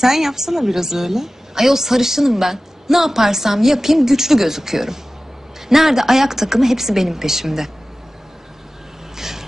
Sen yapsana biraz öyle. Ayol sarışınım ben. Ne yaparsam yapayım güçlü gözüküyorum. Nerede ayak takımı hepsi benim peşimde.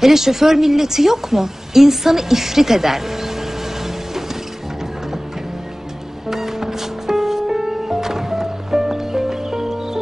Hele şoför milleti yok mu? İnsanı ifrit eder.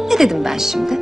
Ne dedim ben şimdi?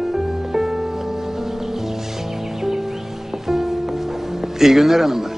İyi günler hanımlar.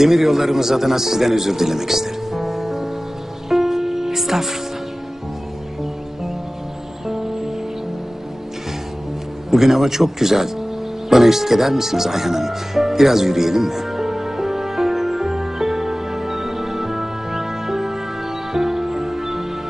Demir yollarımız adına sizden özür dilemek isterim. Estağfurullah. Bugün hava çok güzel. Bana eşlik eder misiniz Ayhan Hanım? Biraz yürüyelim mi?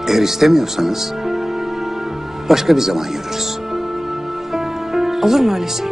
Eğer istemiyorsanız başka bir zaman yürürüz. Olur mu öyle şey?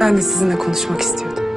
Ben de sizinle konuşmak istiyordum.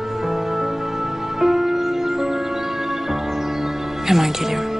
Hemen geliyorum.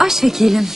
Başvekilim.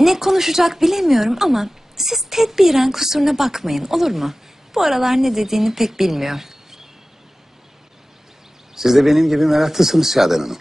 Ne konuşacak bilemiyorum ama siz tedbiren kusuruna bakmayın olur mu? Bu aralar ne dediğini pek bilmiyor. Siz de benim gibi meraklısınız Şadan Hanım.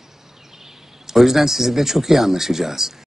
O yüzden sizinle çok iyi anlaşacağız.